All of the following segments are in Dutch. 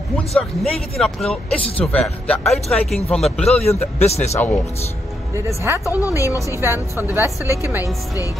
Op woensdag 19 april is het zover, de uitreiking van de Brilliant Business Awards. Dit is het ondernemers-event van de Westelijke Mijnstreek.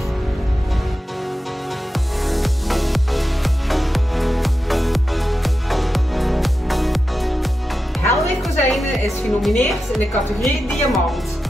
Helweg Kozijnen is genomineerd in de categorie Diamant.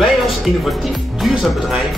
Wij als innovatief duurzaam bedrijf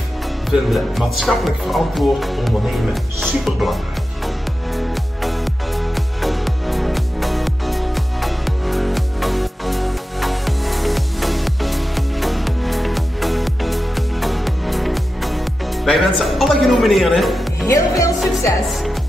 vinden maatschappelijk verantwoord ondernemen superbelangrijk. Wij wensen alle genomineerden Heel veel succes!